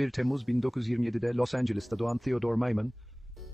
1 Temmuz 1927'de Los Angeles'ta doğan Theodore Maiman,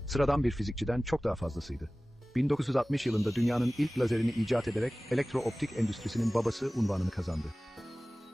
sıradan bir fizikçiden çok daha fazlasıydı. 1960 yılında dünyanın ilk lazerini icat ederek elektrooptik endüstrisinin babası unvanını kazandı.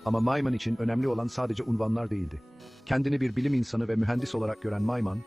Ama Maiman için önemli olan sadece unvanlar değildi. Kendini bir bilim insanı ve mühendis olarak gören Maiman,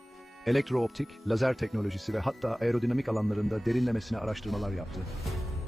elektrooptik, lazer teknolojisi ve hatta aerodinamik alanlarında derinlemesine araştırmalar yaptı.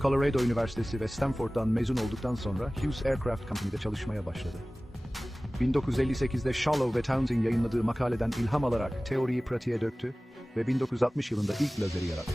Colorado Üniversitesi ve Stanford'dan mezun olduktan sonra Hughes Aircraft Company'de çalışmaya başladı. 1958'de Shallow ve Townsend yayınladığı makaleden ilham alarak teoriyi pratiğe döktü ve 1960 yılında ilk lazeri yarattı.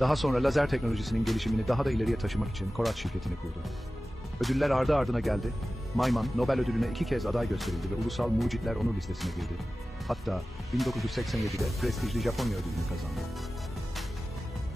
Daha sonra lazer teknolojisinin gelişimini daha da ileriye taşımak için Korat şirketini kurdu. Ödüller ardı ardına geldi. Mayman, Nobel ödülüne iki kez aday gösterildi ve Ulusal Mucitler Onur listesine girdi. Hatta 1987'de prestijli Japonya ödülünü kazandı.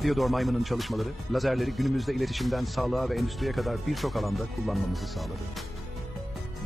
Theodore Mayman'ın çalışmaları, lazerleri günümüzde iletişimden sağlığa ve endüstriye kadar birçok alanda kullanmamızı sağladı.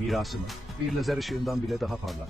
Mirası mı? Bir lazer ışığından bile daha parlak.